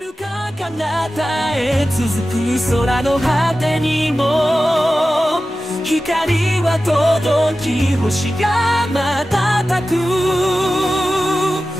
遥か彼方へ続く空の果てにも光は届き星が瞬く。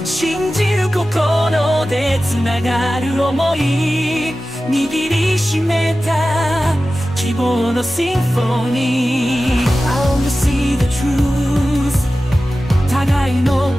信じる心で繋がる想い握りしめた希望のシンフォニー。I wanna see the truth 互いの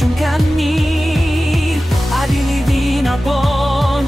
瞬間に I believe in a bond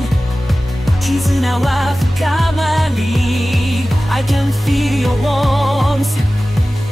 絆は深まり I can feel your warmth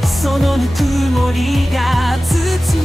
そのぬくもりが包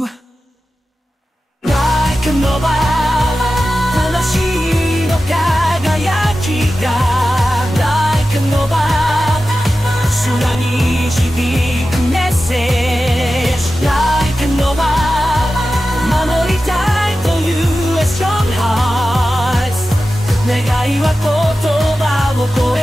む Like a nova 魂の輝きが Like a nova 空に響くメッセージ言葉を